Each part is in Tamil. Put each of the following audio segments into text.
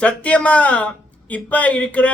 சத்தியமா இப்ப இருக்கிற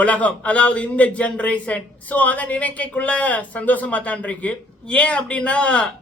உலகம் அதாவது இந்த ஜென்ரேஷன் ஸோ அதை நினைக்கக்குள்ள சந்தோஷமா தான் இருக்கு. ஏன் அப்படின்னா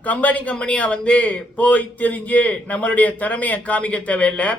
கம்பெனி கம்பெனியா வந்து போய் தெரிஞ்சு நம்மளுடைய திறமையை காமிக்க தேவையில்லை.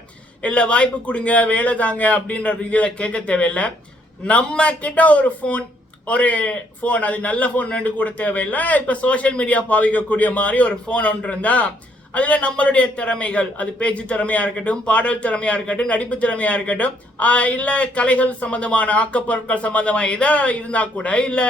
இல்லை வாய்ப்பு கொடுங்க வேலை தாங்க அப்படின்ற ரீதியில் கேட்க தேவையில்லை. நம்ம கிட்ட ஒரு ஃபோன் ஒரு ஃபோன் அது நல்ல ஃபோன் ரெண்டு கூட தேவையில்லை. இப்போ சோஷியல் மீடியா பாவிக்கக்கூடிய மாதிரி ஒரு ஃபோன் ஒன்று இருந்தால் அதில் நம்மளுடைய திறமைகள். அது பேச்சு திறமையாக இருக்கட்டும் பாடல் திறமையாக இருக்கட்டும் நடிப்பு திறமையாக இருக்கட்டும் இல்லை கலைகள் சம்மந்தமான ஆக்கப்பொருட்கள் சம்மந்தமாக எதா இருந்தால் கூட இல்லை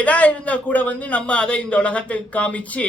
எதா இருந்தால் கூட வந்து நம்ம அதை இந்த உலகத்துக்கு காமிச்சு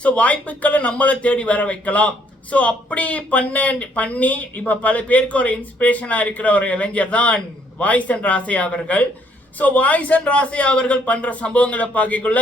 ஸோ வாய்ப்புகளை நம்மளை தேடி வர வைக்கலாம். ஸோ அப்படி பண்ண பண்ணி இப்போ பல பேருக்கு ஒரு இன்ஸ்பிரேஷனாக இருக்கிற ஒரு இளைஞர் தான் வாய்ஸ் அண்ட் ராசை அவர்கள் ஸோ வாய்ஸ் அண்ட் அவர்கள் பண்ற சம்பவங்களை பார்க்கக்குள்ள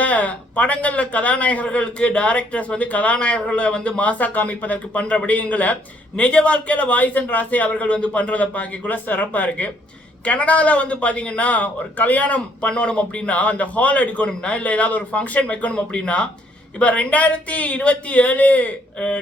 படங்கள்ல கதாநாயகர்களுக்கு டைரக்டர்ஸ் வந்து கதாநாயகர்களை வந்து மாசா காமிப்பதற்கு பண்ற விடயங்களை நிஜ வாழ்க்கையில வாய்ஸ் அண்ட் அவர்கள் வந்து பண்றதை பார்க்கக்குள்ள சிறப்பா இருக்கு. கனடாவில் வந்து பார்த்தீங்கன்னா ஒரு கல்யாணம் பண்ணணும் அப்படின்னா அந்த ஹால் எடுக்கணும்னா இல்லை ஏதாவது ஒரு ஃபங்க்ஷன் வைக்கணும் அப்படின்னா இப்போ ரெண்டாயிரத்தி இருபத்தி ஏழு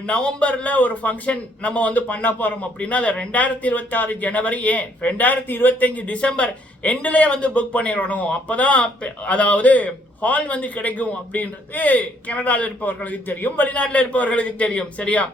நவம்பரில் ஒரு ஃபங்க்ஷன் நம்ம வந்து பண்ண போகிறோம் அப்படின்னா அதை ரெண்டாயிரத்தி இருபத்தாறு ஜனவரி ஏன்? ரெண்டாயிரத்தி இருபத்தஞ்சி டிசம்பர் எண்ட்லேயே வந்து புக் பண்ணிடணும். அப்பதான் பெ- அதாவது ஹால் வந்து கிடைக்கும் அப்படின்றது கனடாவில் இருப்பவர்களுக்கு தெரியும் வெளிநாட்டில் இருப்பவர்களுக்கு தெரியும் சரியா?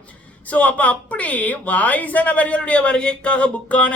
ஸோ அப்போ அப்படி வாய்ஸனவர்களுடைய வருகைக்காக புக்கான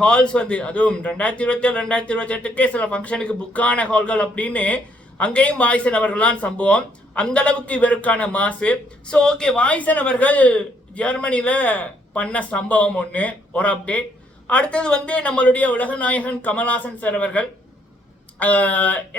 ஹால்ஸ் வந்து அதுவும் ரெண்டாயிரத்தி இருபத்தி ஏழு ரெண்டாயிரத்தி இருபத்தெட்டுக்கே சில ஃபங்க்ஷனுக்கு புக்கான ஹால்கள் அப்படின்னு அங்கேயும் வாய்ஸன் அவர்கள் சம்பவம். அந்த அளவுக்கு இவருக்கான மாசு. ஸோ ஓகே வாய்சன் அவர்கள் ஜெர்மனியில பண்ண சம்பவம் ஒன்று ஒரு அப்டேட் அடுத்தது வந்து நம்மளுடைய உலகநாயகன் கமல்ஹாசன் சார் அவர்கள்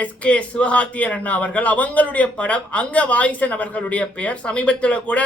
எஸ்கே சிவகார்த்தியர் அண்ணா அவர்கள் அவங்களுடைய படம் அங்க வாய்சன் அவர்களுடைய பெயர். சமீபத்தில் கூட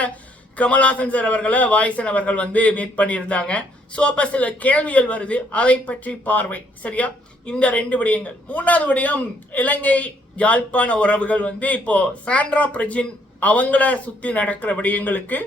கமல்ஹாசன் சார் அவர்களை வாய்சன் அவர்கள் வந்து மீட் பண்ணியிருந்தாங்க. ஸோ அப்போ சில கேள்விகள் வருது. அதை பற்றி பார்வை சரியா? இந்த ரெண்டு விடயங்கள். மூணாவது விடயம் இலங்கை யாழ்ப்பாண உறவுகள் வந்து இப்போ சாண்ட்ரா பிரஜின் அவங்கள சுற்றி நடக்கிற விடயங்களுக்கு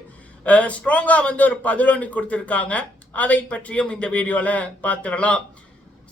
ஸ்ட்ராங்காக வந்து ஒரு பதிலொன்று கொடுத்துருக்காங்க. அதை பற்றியும் இந்த வீடியோவில் பார்த்துடலாம்.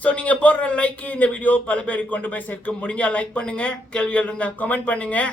ஸோ நீங்கள் போடுற லைக்கு இந்த வீடியோ பல பேருக்கு கொண்டு போய் சேர்க்க முடிஞ்சால் லைக் பண்ணுங்கள் கேள்விகள் இருந்தால் கமெண்ட் பண்ணுங்கள்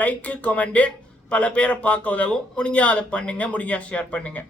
லைக்கு கமெண்ட்டு பல பேரை பார்க்க உதவும். முடிஞ்சால் அதை பண்ணுங்கள் முடிஞ்சால் ஷேர் பண்ணுங்கள்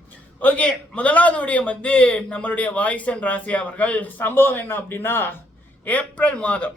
ஓகே முதலாவது விடயம் வந்து நம்மளுடைய வாய்ஸ் அண்ட் ராசி அவர்கள் சம்பவம் என்ன அப்படின்னா ஏப்ரல் மாதம்.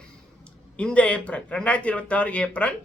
இந்த ஏப்ரல் ரெண்டாயிரத்தி இருபத்தாறு ஏப்ரல்.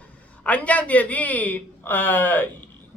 அஞ்சாம் தேதி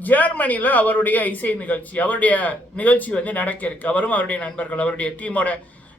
ஜெர்மனியில் அவருடைய இசை நிகழ்ச்சி அவருடைய நிகழ்ச்சி வந்து நடக்க இருக்கு. அவரும் அவருடைய நண்பர்கள் அவருடைய டீமோட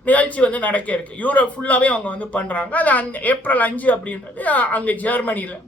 நிகழ்ச்சி வந்து நடக்க இருக்கு. யூரோப் ஃபுல்லாகவே அவங்க வந்து பண்ணுறாங்க அது அந்த ஏப்ரல் அஞ்சு அப்படின்றது அங்கே ஜெர்மனியில்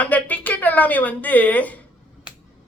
அந்த டிக்கெட் எல்லாமே வந்து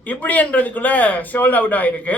இப்படின்றதுக்குள்ள ஷோல்ட் அவுட் ஆயிருக்கு.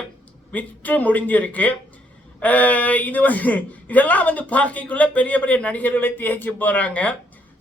விற்று முடிஞ்சிருக்கு. இது வந்து இதெல்லாம் வந்து பார்க்கக்குள்ள பெரிய பெரிய நடிகர்களை தேய்ச்சி போகிறாங்க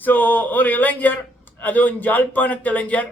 ஸோ ஒரு இளைஞர் அதுவும் ஜாழ்ப்பாணத்து இளைஞர்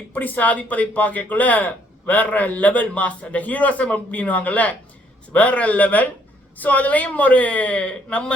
இப்படி சாதிப்பதை பார்க்கக்குள்ள வேற லெவல் மாஸ் அந்த ஹீரோசம் அப்படின்வாங்கல்ல வேற லெவல் ஸோ அதுலேயும் ஒரு நம்ம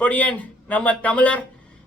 பொடியன் நம்ம தமிழர்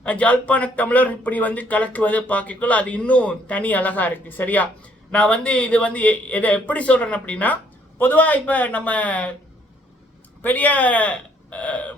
ஜாழ்ப்பாண தமிழர் இப்படி வந்து கலக்குவதை பார்க்கக்குள்ள அது இன்னும் தனி அழகாக இருக்குது சரியா? நான் வந்து இது வந்து எ- இதை எப்படி சொல்கிறேன் அப்படின்னா பொதுவாக இப்போ நம்ம பெரிய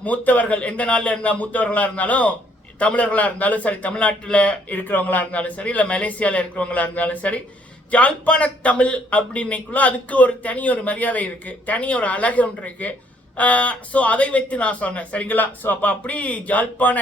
மூத்தவர்கள் எந்த நாளில் இருந்தால் மூத்தவர்களாக இருந்தாலும் தமிழர்களாக இருந்தாலும் சரி தமிழ்நாட்டில் இருக்கிறவங்களா இருந்தாலும் சரி இல்லை மலேசியாவில் இருக்கிறவங்களா இருந்தாலும் சரி யாழ்ப்பாண தமிழ் அப்படின்னைக்குள்ள அதுக்கு ஒரு தனி ஒரு மரியாதை இருக்குது தனி ஒரு அழகு ஒன்று இருக்குது ஸோ அதை வைத்து நான் சொன்னேன். சரிங்களா? ஸோ அப்போ அப்படி யாழ்ப்பாண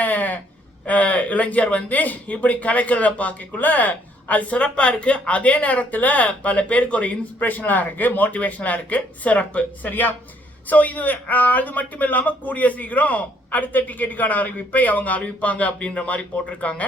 இளைஞர் வந்து இப்படி கலைக்கிறத பார்க்கக்குள்ள அது சிறப்பாக இருக்குது அதே நேரத்தில் பல பேருக்கு ஒரு இன்ஸ்பிரேஷனாக இருக்குது மோட்டிவேஷனாக இருக்குது சிறப்பு. சரியா? ஸோ இது அது மட்டும் இல்லாமல் கூடிய சீக்கிரம் அடுத்த டிக்கெட்டுக்கான அறிவிப்பை அவங்க அறிவிப்பாங்க அப்படின்ற மாதிரி போட்டிருக்காங்க.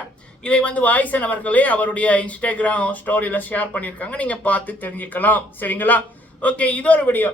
இதை வந்து வாய்ஸன் அவர்களே அவருடைய இன்ஸ்டாகிராம் ஸ்டோரியில் ஷேர் பண்ணியிருக்காங்க. நீங்கள் பார்த்து தெரிஞ்சுக்கலாம். சரிங்களா? ஓகே இது ஒரு வீடியோ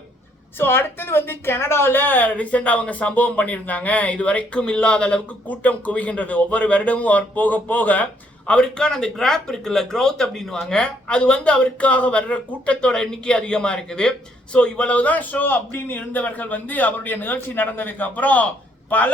ஸோ அடுத்தது வந்து கனடாவில் ரீசெண்டாக அவங்க சம்பவம் பண்ணியிருந்தாங்க. இது வரைக்கும் இல்லாத அளவுக்கு கூட்டம் குவிகின்றது. ஒவ்வொரு வருடமும் அவர் போக போக அவருக்கான அந்த கிராப் இருக்குல்ல க்ரௌத் அப்படின்னுவாங்க. அது வந்து அவருக்காக வர்ற கூட்டத்தோட எண்ணிக்கை அதிகமாக இருக்குது. ஸோ இவ்வளவுதான் ஷோ அப்படின்னு இருந்தவர்கள் வந்து அவருடைய நிகழ்ச்சி நடந்ததுக்கு அப்புறம் பல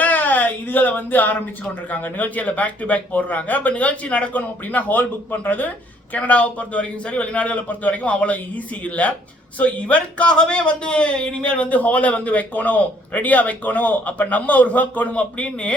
இதுகளை வந்து ஆரம்பிச்சு கொண்டிருக்காங்க. நிகழ்ச்சியில் பேக் டு பேக் போடுறாங்க. அப்போ நிகழ்ச்சி நடக்கணும் அப்படின்னா ஹால் புக் பண்ணுறது கனடாவை பொறுத்த வரைக்கும் சரி வெளிநாடுகளை பொறுத்த வரைக்கும் அவ்வளோ ஈஸி இல்லை. ஸோ இவருக்காகவே வந்து இனிமேல் வந்து ஹாலை வந்து வைக்கணும் ரெடியாக வைக்கணும். அப்போ நம்ம உருவாக்கணும் அப்படின்னு.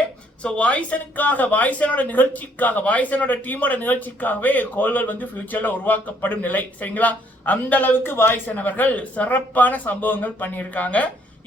ஸோ வாய்ஸனுக்காக வாய்ஸனோட நிகழ்ச்சிக்காக வாய்ஸனோட டீமோட நிகழ்ச்சிக்காகவே கோல்கள் வந்து ஃபியூச்சரில் உருவாக்கப்படும் நிலை. சரிங்களா? அந்த அளவுக்கு வாய்ஸன் அவர்கள் சிறப்பான சம்பவங்கள் பண்ணியிருக்காங்க.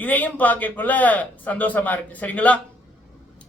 இதையும் பார்க்கக்குள்ள சந்தோஷமா இருக்கு. சரிங்களா?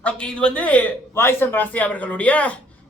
ஓகே இது வந்து வாய்சன் ராசி அவர்களுடைய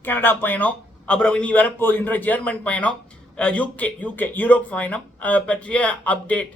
கனடா பயணம். அப்புறம் இனி வரப்போகின்ற ஜெர்மன் பயணம் யூகே யூகே யூரோப் பயணம் பற்றிய அப்டேட்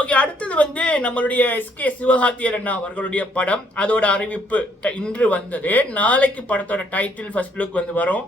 ஓகே அடுத்தது வந்து நம்மளுடைய எஸ்கே சிவகார்த்தியர் அண்ணா அவர்களுடைய படம் அதோட அறிவிப்பு இன்று வந்தது. நாளைக்கு படத்தோட டைட்டில் ஃபர்ஸ்ட் லுக் வந்து வரும்.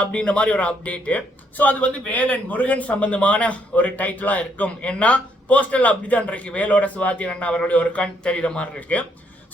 அப்படின்ற மாதிரி ஒரு அப்டேட்டு ஸோ அது வந்து வேலன் முருகன் சம்பந்தமான ஒரு டைட்டிலாக இருக்கும். ஏன்னா போஸ்டல் அப்படிதான் இருக்கு. வேலோட சிவாஜி அண்ணா அவர்களுடைய ஒரு கண் தெரியுற மாதிரி இருக்கு.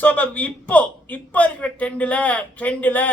ஸோ அப்போ இப்போ இப்போ இருக்கிற ட்ரெண்டில் ட்ரெண்டில்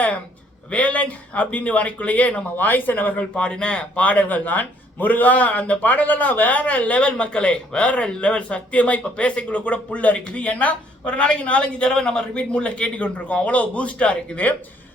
வேலன் அப்படின்னு வரைக்குள்ளேயே நம்ம வாய்ஸன் அவர்கள் பாடின பாடல்கள் தான். முருகா அந்த பாடல்கள்லாம் வேற லெவல் மக்களே வேற லெவல் சத்தியமா இப்ப பேசக்குள்ள கூட புல் இருக்குது ஏன்னா ஒரு நாளைக்கு நாலஞ்சு தடவை நம்ம ரிப்பீட் மூட்ல கேட்டுக்கொண்டிருக்கோம். அவ்வளோ பூஸ்டா இருக்குது.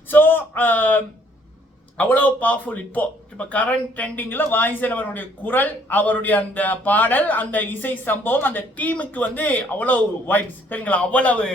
ஸோ அவ்வளோ பவர்ஃபுல் இப்போ. இப்போ கரண்ட் ட்ரெண்டிங்கில் வாய்ஸன் அவருடைய குரல் அவருடைய அந்த பாடல் அந்த இசை சம்பவம் அந்த டீமுக்கு வந்து அவ்வளோ வைப்ஸ் சரிங்களா? அவ்வளவு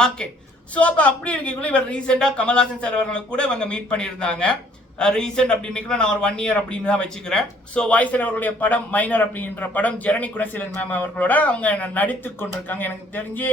மார்க்கெட் ஸோ அப்போ அப்படி இருக்கக்குள்ள இவர் ரீசெண்டாக கமல்ஹாசன் சார் அவர்களை கூட இவங்க மீட் பண்ணியிருந்தாங்க. ரீசெண்ட் அப்படின்னு நான் ஒரு ஒன் இயர் அப்படின்னு தான் வச்சுக்கிறேன். ஸோ வாய்ஸர் அவர்களுடைய படம் மைனர் அப்படின்ற படம் ஜெரணி குணசீலன் மேம் அவர்களோட அவங்க நடித்து கொண்டிருக்காங்க. எனக்கு தெரிஞ்சு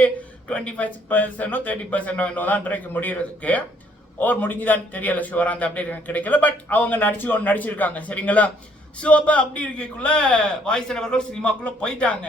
டுவெண்ட்டி ஃபைவ் பர்சன்டோ தேர்ட்டி பர்சன்டோ தான் இன்றைக்கு முடியறதுக்கு. ஓர் முடிஞ்சுதான் தெரியல ஷுவராக அந்த அப்டேட் எனக்கு கிடைக்கல பட் அவங்க நடிச்சு ஒன்று நடிச்சிருக்காங்க சரிங்களா? ஸோ அப்போ அப்படி இருக்கக்குள்ள வாய்ஸ் அவர்கள் சினிமாக்குள்ளே போயிட்டாங்க.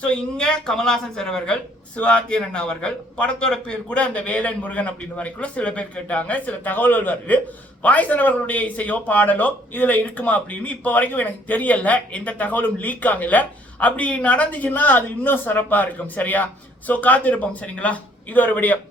ஸோ இங்கே கமல்ஹாசன் சார் அவர்கள் சிவாத்தியன் அண்ணா அவர்கள் படத்தோட பேர் கூட அந்த வேலன் முருகன் அப்படின்னு வரைக்குள்ள சில பேர் கேட்டாங்க சில தகவல்கள் வருது. வாய்ஸ் அவர்களுடைய இசையோ பாடலோ இதில் இருக்குமா அப்படின்னு இப்போ வரைக்கும் எனக்கு தெரியல எந்த தகவலும் லீக் ஆகல. அப்படி நடந்துச்சுன்னா அது இன்னும் சிறப்பாக இருக்கும் சரியா? ஸோ காத்திருப்போம் சரிங்களா? இது ஒரு விடயம்.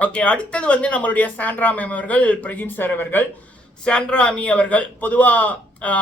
ஓகே அடுத்தது வந்து நம்மளுடைய சாண்ட்ரா மேம் அவர்கள் பிரஜின் சார் அவர்கள். சாண்ட்ரா அமி அவர்கள் பொதுவாக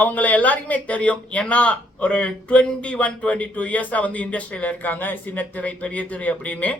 அவங்கள எல்லாருக்குமே தெரியும். ஏன்னா ஒரு டுவெண்ட்டி ஒன் டுவெண்ட்டி டூ இயர்ஸாக வந்து இண்டஸ்ட்ரியில் இருக்காங்க. சின்ன திரை பெரிய திரை அப்படின்னு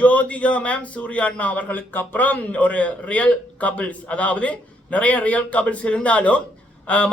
ஜோதிகா மேம் சூர்யாண்ணா அவர்களுக்கு அப்புறம் ஒரு ரியல் கபிள்ஸ் அதாவது நிறைய ரியல் கபிள்ஸ் இருந்தாலும்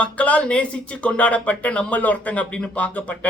மக்களால் நேசிச்சு கொண்டாடப்பட்ட நம்மள ஒருத்தங்க அப்படின்னு பார்க்கப்பட்ட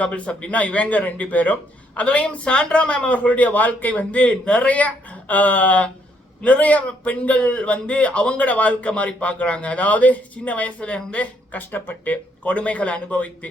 கபிள்ஸ் அப்படின்னா இவங்க ரெண்டு பேரும். அதுலயும் சாண்ட்ரா மேம் அவர்களுடைய வாழ்க்கை வந்து நிறைய நிறைய பெண்கள் வந்து அவங்களோட வாழ்க்கை மாதிரி பார்க்குறாங்க. அதாவது சின்ன வயசுல இருந்து கஷ்டப்பட்டு கொடுமைகளை அனுபவித்து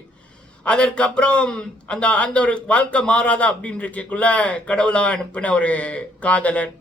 அதற்கப்புறம் அந்த அந்த ஒரு வாழ்க்கை மாறாதா அப்படின்றதுக்குள்ளே கடவுளாக அனுப்பின ஒரு காதலர்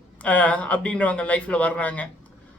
அப்படின்றவங்க லைஃப்ல வர்றாங்க.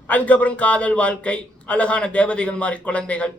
அதுக்கப்புறம் காதல் வாழ்க்கை அழகான தேவதைகள் மாதிரி குழந்தைகள்.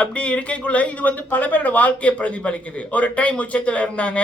அப்படி இருக்கைக்குள்ள இது வந்து பல பேரோட வாழ்க்கையை பிரதிபலிக்குது. ஒரு டைம் உச்சத்தில் இருந்தாங்க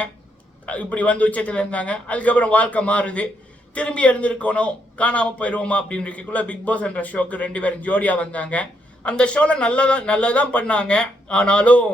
இப்படி வந்து உச்சத்தில் இருந்தாங்க அதுக்கப்புறம் வாழ்க்கை மாறுது. திரும்பி எழுந்திருக்கணும் காணாமல் போயிடுவோமா அப்படின்னு இருக்கக்குள்ள பிக் பாஸ் என்ற ஷோக்கு ரெண்டு பேரும் ஜோடியாக வந்தாங்க. அந்த ஷோவில் நல்லதா நல்லதான் பண்ணாங்க. ஆனாலும்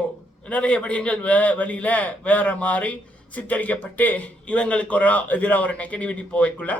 நிறைய விடயங்கள் வே வழியில் வேற மாதிரி சித்தரிக்கப்பட்டு இவங்களுக்கு ஒரு எதிராக ஒரு நெகட்டிவிட்டி போவைக்குள்ள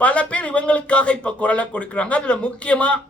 பல பேர் இவங்களுக்காக இப்போ குரலை கொடுக்குறாங்க. அதில் முக்கியமாக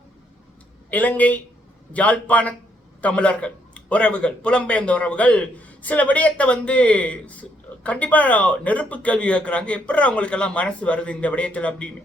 இலங்கை ஜாழ்ப்பாண தமிழர்கள் உறவுகள் புலம்பெயர்ந்த உறவுகள் சில விடயத்தை வந்து கண்டிப்பாக நெருப்பு கேள்வி கேட்குறாங்க. எப்படி அவங்களுக்கு எல்லாம் மனசு வருது இந்த விடயத்தில் அப்படின்னு?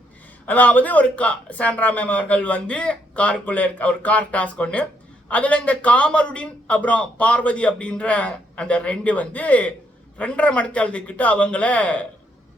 அதாவது ஒரு கா சாண்ட்ரா மேம் அவர்கள் வந்து காருக்குள்ளே இருக்க ஒரு கார் டாஸ்க் ஒன்று அதில் இந்த காமருடின் அப்புறம் பார்வதி அப்படின்ற அந்த ரெண்டு வந்து ரெண்டரை மணித்தாளத்துக்கிட்ட அவங்கள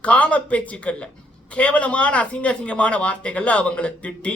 காம பேச்சுக்களில் கேவலமான அசிங்க அசிங்கமான வார்த்தைகளில் அவங்கள திட்டி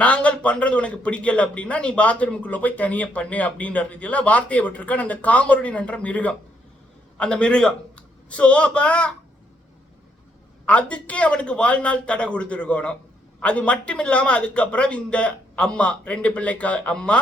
நாங்கள் பண்றது உனக்கு பிடிக்கல அப்படின்னா நீ பாத்ரூமுக்குள்ள போய் தனியாக பண்ணு அப்படின்ற ரீதியில வார்த்தையை விட்டுருக்கான் அந்த காமருடன் என்ற மிருகம். அந்த மிருகம். ஸோ அப்ப அதுக்கே அவனுக்கு வாழ்நாள் தடை கொடுத்துருக்கணும். அது மட்டும் இல்லாம அதுக்கப்புறம் இந்த அம்மா ரெண்டு பிள்ளைக்கு அம்மா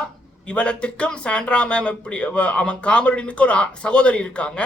இவளத்துக்கும் சாண்ட்ரா மேம் எப்படி அவன் காமருடனுக்கு ஒரு சகோதரி இருக்காங்க.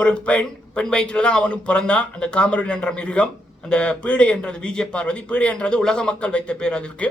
ஒரு பெண் பெண் வயிற்றில் தான் அவனும் பிறந்தான். அந்த காமருடன் என்ற மிருகம். அந்த பீடை என்றது விஜே பார்வதி பீடை என்றது உலக மக்கள் வைத்த பேர் அதற்கு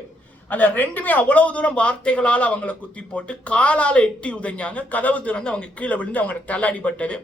அந்த ரெண்டுமே அவ்வளவு தூரம் வார்த்தைகளால் அவங்கள குத்தி போட்டு காலால் எட்டி உதைஞ்சாங்க. கதவு திறந்து அவங்க கீழே விழுந்து அவங்க தலை அடிபட்டது.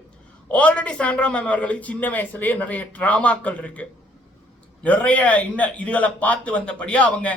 ஆல்ரெடி சாண்ட்ரா மேம் அவர்களுக்கு சின்ன வயசுலேயே நிறைய டிராமாக்கள் இருக்கு. நிறைய இன்ன இதுகளை பார்த்து வந்தபடியா அவங்க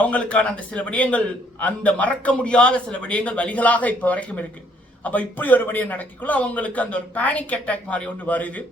அவங்களுக்கான அந்த சில விடயங்கள் அந்த மறக்க முடியாத சில விடயங்கள் வழிகளாக இப்போ வரைக்கும் இருக்கு. அப்போ இப்படி ஒரு விடயம் நடக்கிக்குள்ள அவங்களுக்கு அந்த ஒரு பேனிக் அட்டாக் மாதிரி ஒன்று வருது.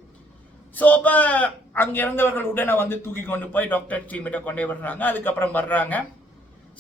ஸோ அப்போ அங்கே இருந்தவர்கள் உடனே வந்து தூக்கி கொண்டு போய் டாக்டர் டீமிட்ட கொண்டே வர்றாங்க. அதுக்கப்புறம் வர்றாங்க.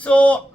ஸோ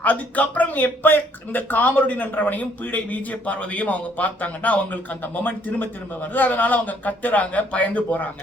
அதுக்கப்புறம் எப்போ இந்த காமருடின் என்றவனையும் பீடை விஜய பார்வதியும் அவங்க பார்த்தாங்கன்னா அவங்களுக்கு அந்த மொமெண்ட் திரும்ப திரும்ப வருது. அதனால அவங்க கத்துறாங்க பயந்து போறாங்க.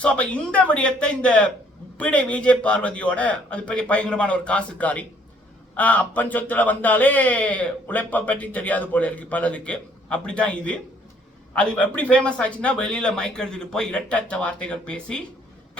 ஸோ அப்போ இந்த விடயத்தை இந்த பீடை விஜய பார்வதியோட அது பெரிய பயங்கரமான ஒரு காசுக்காரி அப்பன் சொத்துல வந்தாலே உழைப்பை பற்றி தெரியாது போல இருக்கு பலருக்கு. அப்படித்தான் இது. அது எப்படி ஃபேமஸ் ஆச்சுன்னா வெளியில மைக் எடுத்துட்டு போய் இரட்டத்த வார்த்தைகள் பேசி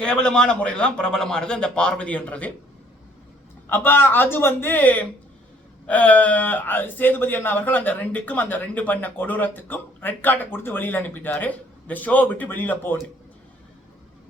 கேவலமான முறையில் தான் பிரபலமானது அந்த பார்வதின்றது அப்ப அது வந்து சேதுபதி அண்ணா அவர்கள் அந்த ரெண்டுக்கும் அந்த ரெண்டு பண்ண கொடூரத்துக்கும் ரெட் கார்டை கொடுத்து வெளியில் அனுப்பிட்டாரு. இந்த ஷோ விட்டு வெளியில போகணும்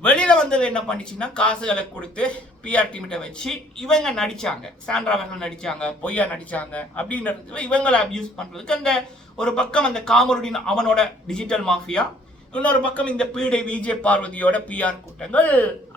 வெளியில வந்தது என்ன பண்ணிச்சுன்னா காசுகளை கொடுத்து பிஆர் டீமிட்ட வச்சு இவங்க நடிச்சாங்க. சாண்ட்ரா அவர்கள் நடிச்சாங்க பொய்யா நடிச்சாங்க அப்படின்றது இவங்களை அப்யூஸ் பண்றதுக்கு அந்த ஒரு பக்கம் அந்த காமருடின் அவனோட டிஜிட்டல் மாஃபியா இன்னொரு பக்கம் இந்த பீடை விஜய் பார்வதியோட பிஆர் கூட்டங்கள்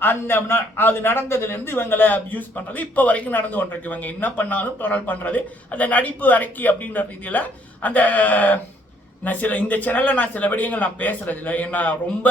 அந்த அது நடந்ததுலேருந்து இவங்களை அப்யூஸ் பண்றது. இப்போ வரைக்கும் நடந்து கொண்டிருக்கு. இவங்க என்ன பண்ணாலும் தொடர் பண்றது. அந்த நடிப்பு அரைக்கி அப்படின்ற ரீதியில அந்த நான் சில இந்த சேனலில் நான் சில விடயங்கள் நான் பேசுகிறதில்ல ஏன்னா ரொம்ப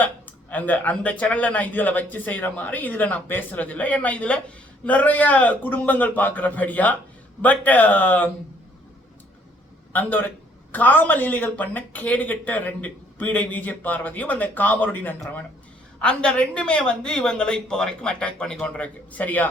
அந்த அந்த சேனலில் நான் இதில் வச்சு செய்கிற மாதிரி இதில் நான் பேசுகிறதில்ல ஏன்னா இதில் நிறைய குடும்பங்கள் பார்க்குறபடியா பட் அந்த ஒரு காம லீலைகள் பண்ண கேடுகெட்ட ரெண்டு பீடை விஜய் பார்வதியும் அந்த காமருடி நன்றவனும் அந்த ரெண்டுமே வந்து இவங்களை இப்போ வரைக்கும் அட்டாக் பண்ணி கொண்டிருக்கு. சரியா?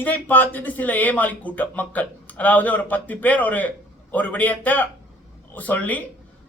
இதை பார்த்துட்டு சில ஏமாளி கூட்டம் மக்கள். அதாவது ஒரு பத்து பேர் ஒரு ஒரு விடயத்தை சொல்லி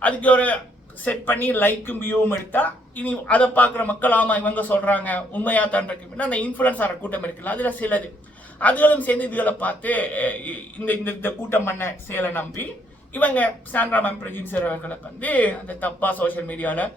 அதுக்கு ஒரு செட் பண்ணி லைக்கும் வியூவும் எடுத்தால் இனி அதை பார்க்குற மக்கள் ஆமாம் இவங்க சொல்கிறாங்க உண்மையாக தான் இருக்கு. அந்த இன்ஃபுளுன்ஸ் ஆகிற கூட்டம் இருக்குல்ல அதில் சிலது. அதுகளும் சேர்ந்து இதுகளை பார்த்து இந்த இந்த இந்த கூட்டம் பண்ண செயலை நம்பி இவங்க சாண்ட்ரா மேம் பிரஜின்சர் அவர்களை வந்து அந்த தப்பாக சோஷியல் மீடியாவில்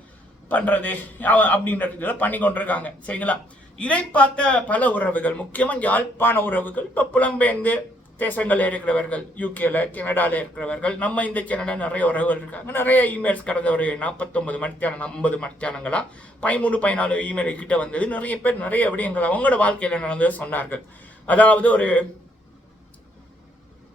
பண்ணுறது அப்படின்ற அப்படின்றது இதெல்லாம் பண்ணி கொண்டிருக்காங்க. சரிங்களா? இதை பார்த்த பல உறவுகள் முக்கியமாக யாழ்ப்பாண உறவுகள் இப்போ புலம்பெயர்ந்து தேசங்களில் இருக்கிறவர்கள் யூகேல கனடாவில் இருக்கிறவர்கள் நம்ம இந்த சேனல்ல நிறைய உறவுகள் இருக்காங்க. நிறைய இமெயில்ஸ் கடந்த ஒரு நாற்பத்தொன்பது மணித்தியானம் ஐம்பது மணித்தியானங்களா பதிமூணு பதினாலு இமெயில் கிட்ட வந்தது. நிறைய பேர் நிறைய விடயங்கள் அவங்களோட வாழ்க்கையில் நடந்தது சொன்னார்கள். அதாவது ஒரு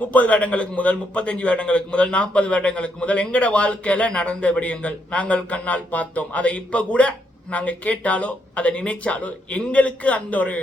முப்பது வருடங்களுக்கு முதல் முப்பத்தஞ்சு வருடங்களுக்கு முதல் நாற்பது வருடங்களுக்கு முதல் எங்கட வாழ்க்கையில நடந்த விடயங்கள் நாங்கள் கண்ணால் பார்த்தோம். அதை இப்ப கூட நாங்க கேட்டாலோ அதை நினைச்சாலோ எங்களுக்கு அந்த ஒரு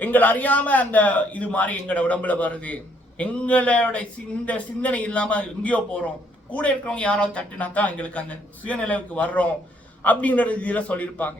எங்களை அறியாம அந்த இது மாதிரி எங்களோட உடம்புல வருது. எங்களோட சி- இந்த சிந்தனை இல்லாம எங்கேயோ போறோம். கூட இருக்கிறவங்க யாராவது தட்டுனா தான் எங்களுக்கு அந்த சுயநிலைவுக்கு வர்றோம் அப்படிங்கிறது இதில் சொல்லியிருப்பாங்க.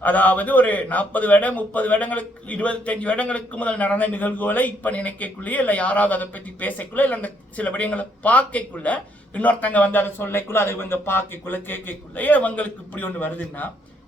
அதாவது ஒரு நாற்பது வருடம் முப்பது வருடங்களுக்கு இருபத்தஞ்சு வருடங்களுக்கு முதல் நடந்த நிகழ்வுகளை இப்போ நினைக்கக்குள்ளேயே இல்லை யாராவது அதை பற்றி பேசக்குள்ள இல்லை அந்த சில விடயங்களை பார்க்கக்குள்ள இன்னொருத்தங்க வந்து அதை சொல்லக்குள்ள அதை இவங்க பார்க்கக்குள்ள கேட்கக்குள்ளேயே அவங்களுக்கு இப்படி ஒன்று வருதுன்னா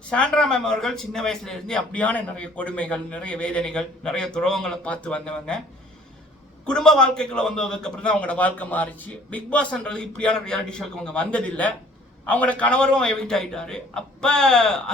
சாண்ட்ரா மேம் அவர்கள் சின்ன வயசிலருந்தே அப்படியான நிறைய கொடுமைகள் நிறைய வேதனைகள் நிறைய துரோகங்களை பார்த்து வந்தவங்க. குடும்ப வாழ்க்கைக்குள்ள வந்ததுக்கு அப்புறம் தான் அவங்களோட வாழ்க்கை மாறிச்சு. பிக் பாஸ்ன்றது இப்படியான ரியாலிட்டி ஷோக்கு அவங்க வந்ததில்லை. அவங்களோட கணவரும் எவிட் ஆகிட்டாரு அப்போ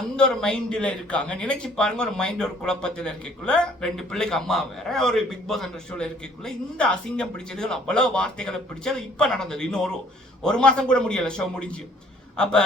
அந்த ஒரு மைண்டில் இருக்காங்க. நினைச்சு பாருங்க ஒரு மைண்ட் ஒரு குழப்பத்தில் இருக்கக்குள்ள ரெண்டு பிள்ளைக்கு அம்மா வேற ஒரு பிக் பாஸ் என்ற ஷோவில் இருக்கக்குள்ள இந்த அசிங்கம் பிடிச்சதுகள் அவ்வளோ வார்த்தைகளை பிடிச்சது இப்போ நடந்தது. இன்னும் ஒரு ஒரு மாதம் கூட முடியலை ஷோ முடிஞ்சு. அப்ப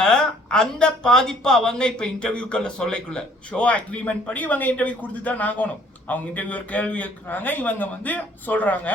அந்த பாதிப்பு அவங்க இப்ப இன்டர்வியூக்கள்ல சொல்லக்குள்ள. ஷோ அக்ரிமெண்ட் படி இவங்க இன்டர்வியூ கொடுத்து தான் ஆகணும் அவங்க இன்டர்வியூ கேள்வி இருக்கிறாங்க இவங்க வந்து சொல்றாங்க.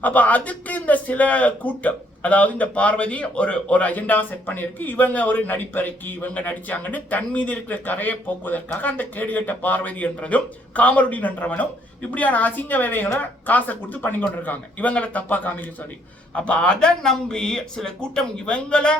அப்ப அதுக்கு இந்த சில கூட்டம் அதாவது இந்த பார்வதி ஒரு ஒரு அஜெண்டா செட் பண்ணியிருக்கு. இவங்க ஒரு நடிப்பறைக்கு இவங்க நடிச்சாங்கன்னு தன் மீது இருக்கிற கரையை போக்குவதற்காக அந்த கேடுகட்ட பார்வதி என்றதும் காமருடின் என்றவனும் இப்படியான அசிங்க வேலைகளை காசை கொடுத்து பண்ணி கொண்டிருக்காங்க இவங்களை தப்பா காமிக்க சொல்லி. அப்ப அதை நம்பி சில கூட்டம் இவங்களை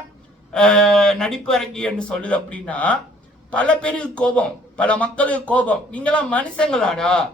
ஆஹ், என்று சொல்லுது அப்படின்னா பல பேருக்கு கோபம் பல மக்களுக்கு கோபம். நீங்களாம் மனுஷங்களாடா?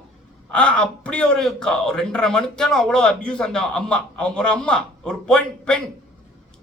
ஆ அப்படி ஒரு க- ரெண்டரை மணித்தாலும் அவ்வளோ அபியூஸ் அந்த அம்மா. அவங்க ஒரு அம்மா ஒரு பெண். பெண்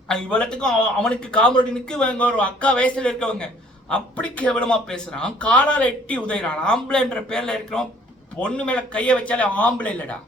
இவ்வளோத்துக்கும் இவ்வளத்துக்கும் அவனுக்கு காமெடினுக்கு இவங்க ஒரு அக்கா வயசுல இருக்கவங்க. அப்படி கேவலமா பேசுறான் காலால எட்டி உதைறான். ஆம்பளைன்ற பேர்ல இருக்கிறவன் பொண்ணு மேல கைய வச்சாலே ஆம்பளை இல்லடா.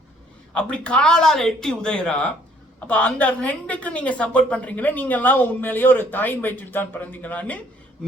அப்படி காலால எட்டி உதைறான். அப்போ அந்த ரெண்டுக்கு நீங்கள் சப்போர்ட் பண்ணுறீங்களே நீங்கள்லாம் உண்மையிலேயே ஒரு தாயின் வயிற்றில் தான் பிறந்தீங்களான்னு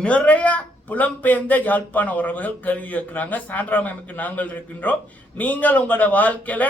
நிறைய புலம்பெயர்ந்த யாழ்ப்பாண உறவுகள் கேள்வி இருக்கிறாங்க சாண்ட்ரா மேமுக்கு நாங்கள் இருக்கின்றோம். நீங்கள் உங்களோட வாழ்க்கையில்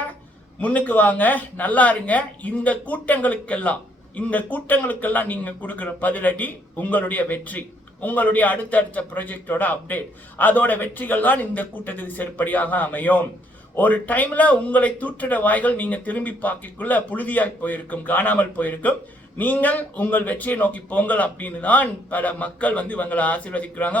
முன்னுக்கு வாங்க நல்லா இருங்க. இந்த கூட்டங்களுக்கெல்லாம் இந்த கூட்டங்களுக்கெல்லாம் நீங்கள் கொடுக்குற பதிலடி உங்களுடைய வெற்றி. உங்களுடைய அடுத்தடுத்த ப்ரொஜெக்டோட அப்டேட் அதோட வெற்றிகள் தான் இந்த கூட்டத்துக்கு செருப்படியாக அமையும். ஒரு டைம்ல உங்களை தூற்றிட வாய்கள் நீங்க திரும்பி பார்க்கக்குள்ள புழுதியாய் போயிருக்கும் காணாமல் போயிருக்கும். நீங்கள் உங்கள் வெற்றியை நோக்கி போங்கள் அப்படின்னு தான் பல மக்கள் வந்து இவங்களை ஆசீர்வதிக்கிறாங்க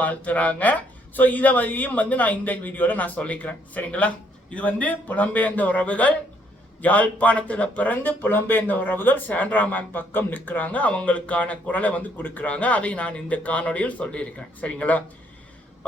வாழ்த்துறாங்க. ஸோ இதை வரையும் வந்து நான் இந்த வீடியோவில் நான் சொல்லிக்கிறேன். சரிங்களா? இது வந்து புலம்பெயர்ந்த உறவுகள் யாழ்ப்பாணத்தில் பிறந்து புலம்பெயர்ந்த உறவுகள் சாண்ட்ராமன் பக்கம் நிற்கிறாங்க அவங்களுக்கான குரலை வந்து கொடுக்குறாங்க. அதை நான் இந்த காணொலியில் சொல்லியிருக்கிறேன். சரிங்களா?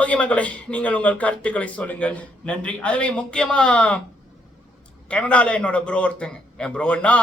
ஓகே மக்களே நீங்கள் உங்கள் கருத்துக்களை சொல்லுங்கள். நன்றி. அதுவே முக்கியமாக கனடாவில் என்னோட ப்ரோ ஒருத்தங்க. என் ப்ரோன்னா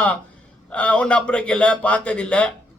ஒன்று அப்புறம் இல்லை பார்த்ததில்ல.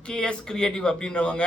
கேஎஸ் கிரியேட்டிவ் அப்படின்றவங்க.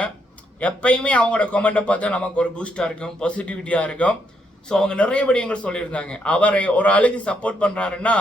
எப்பயுமே அவங்களோட கமெண்ட்டை பார்த்தா நமக்கு ஒரு பூஸ்டாக இருக்கும் பாசிட்டிவிட்டியாக இருக்கும். ஸோ அவங்க நிறைய விடயங்கள் சொல்லியிருந்தாங்க. அவரை ஒரு ஆளுக்கு சப்போர்ட் பண்ணுறாருன்னா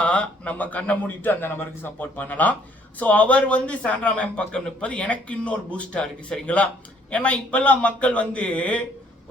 நம்ம கண்ணை மூடிட்டு அந்த நபருக்கு சப்போர்ட் பண்ணலாம். ஸோ அவர் வந்து சாண்ட்ரா மேம் பக்கம் நிற்பது எனக்கு இன்னொரு பூஸ்டாக இருக்குது சரிங்களா? ஏன்னா இப்போல்லாம் மக்கள் வந்து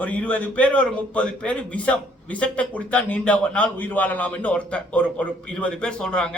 ஒரு இருபது பேர் ஒரு முப்பது பேர் விஷம் விஷத்தை குடித்தா நீண்ட நாள் உயிர் வாழலாம்னு ஒருத்தர் ஒரு ஒரு இருபது பேர் சொல்றாங்க.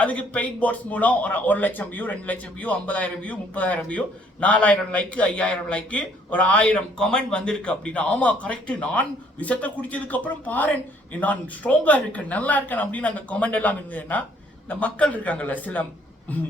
அதுக்கு பெயிட் போர்ட்ஸ் மூலம் ஒரு ஒரு லட்சம் வியூ ரெண்டு லட்சம் வியூ ஐம்பதாயிரம் வியூ முப்பதாயிரம் வியூ நாலாயிரம் லைக்கு ஐயாயிரம் லைக்கு ஒரு ஆயிரம் கமெண்ட் வந்திருக்கு அப்படின்னா ஆமா கரெக்டு நான் விஷத்தை குடிச்சதுக்கு அப்புறம் பாருன். நான் ஸ்ட்ராங்கா இருக்கேன் நல்லா இருக்கேன் அப்படின்னு அந்த கமெண்ட் எல்லாம் இருந்ததுன்னா இந்த மக்கள் இருக்காங்கல்ல சில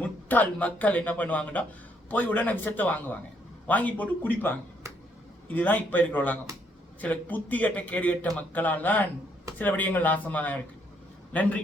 முட்டாள் மக்கள் என்ன பண்ணுவாங்கன்னா போய் உடனே விஷத்தை வாங்குவாங்க. வாங்கி போட்டு குடிப்பாங்க. இதுதான் இப்போ இருக்கிற உலகம். சில புத்தி கட்ட கேடு கட்ட மக்களால் தான் சில விடயங்கள் நாசமாக இருக்கு. நன்றி.